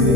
Hey,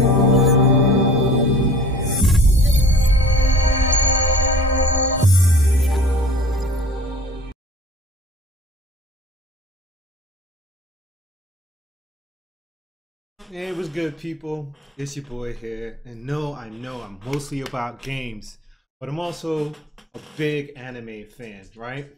it was good, people. It's your boy here. And no, I know I'm mostly about games, but I'm also a big anime fan, right?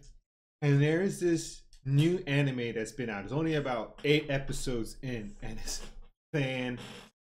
And there is this new anime that's been out. It's only about eight episodes in, and it's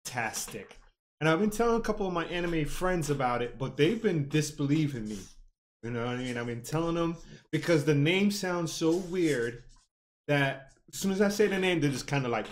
fantastic. And I've been telling a couple of my anime friends about it, but they've been disbelieving me. You know what I mean? I've been telling them because the name sounds so weird that as soon as I say the name, they're just kind of like,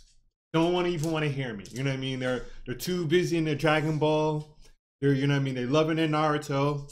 don't want to even want to hear me. You know what I mean? They're they're too busy in their Dragon Ball. They're you know what I mean. They're loving their Naruto,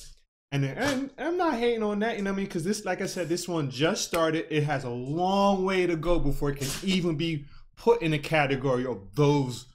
and, and I'm not hating on that. You know what I mean? Because this, like I said, this one just started. It has a long way to go before it can even be put in a category of those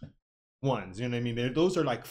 ones. You know what I mean? They're, those are like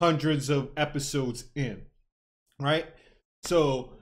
hundreds of episodes in, right? So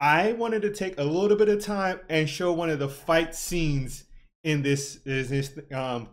I wanted to take a little bit of time and show one of the fight scenes in this is this um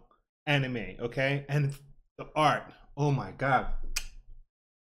anime, okay? And the art, oh my god,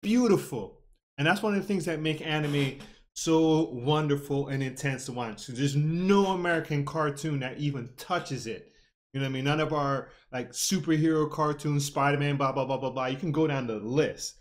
beautiful. And that's one of the things that make anime so wonderful and intense to watch. So there's no American cartoon that even touches it. You know what I mean? None of our like superhero cartoons, Spider-Man, blah blah blah blah blah. You can go down the list.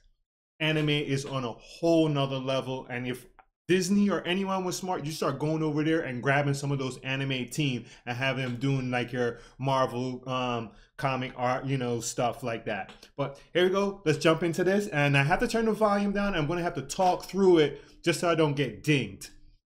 Anime is on a whole nother level. And if Disney or anyone was smart, you start going over there and grabbing some of those anime team and have them doing like your Marvel um, comic art, you know, stuff like that. But here we go. Let's jump into this. And I have to turn the volume down. I'm going to have to talk through it just so I don't get dinged,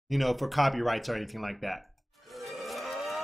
you know, for copyrights or anything like that.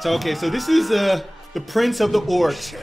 So, okay, so this is uh, the Prince of the Orcs.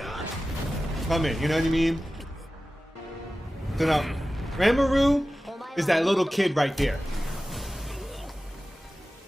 Come in, you know what I mean? So now, Rimuru is that little kid right there.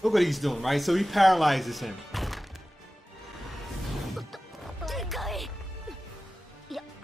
Look what he's doing, right? So he paralyzes him.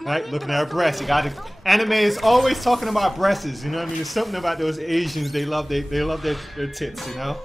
Right, looking at her breasts. You got to. Anime is always talking about breasts. You know what I mean? There's something about those Asians. They love they they love their, their tits. You know.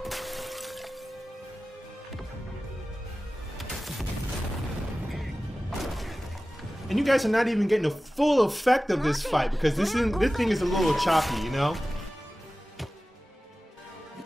And you guys are not even getting the full effect of this fight because this is this thing is a little choppy. You know.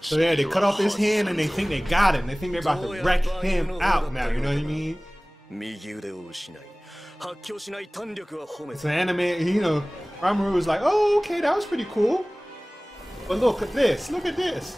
So yeah, they cut off his hand and they think they got him. They think they're about to wreck him out now, you know what I mean? It's an anime, you know, Rimuru was like, oh, okay, that was pretty cool. But look at this, look at this.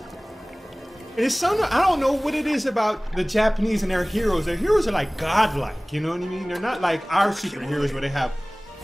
And it's some I don't know what it is about the Japanese and their heroes. Their heroes are like godlike, you know what I mean? They're not like our superheroes where they have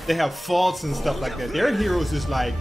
they have faults and stuff like that. Their heroes is like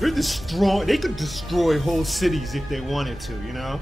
they're destroy. They could destroy whole cities if they wanted to, you know.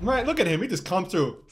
Right, look at him. He just comes through.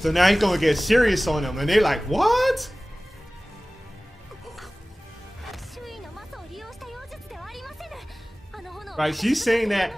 So now he's gonna get serious on them, and they're like, "What?" Right, she's saying that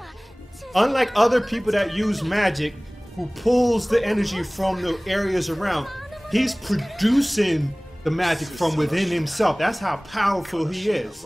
unlike other people that use magic, who pulls the energy from the areas around. He's producing the magic from within himself. That's how powerful he is.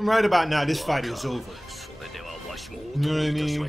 Right about now, this fight is over. You know what I mean?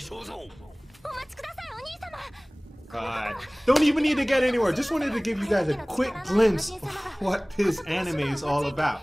God. Don't even need to get anywhere. Just wanted to give you guys a quick glimpse of what this anime is all about.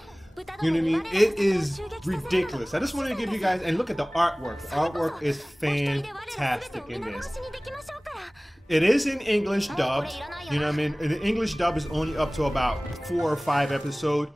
You know what I mean? It is ridiculous. I just wanted to give you guys and look at the artwork. The artwork is fantastic in this. It is in English dubbed. You know what I mean? The English dub is only up to about four or five episodes.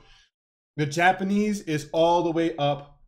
The Japanese is all the way up.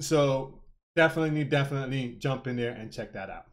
So definitely, definitely jump in there and check that out.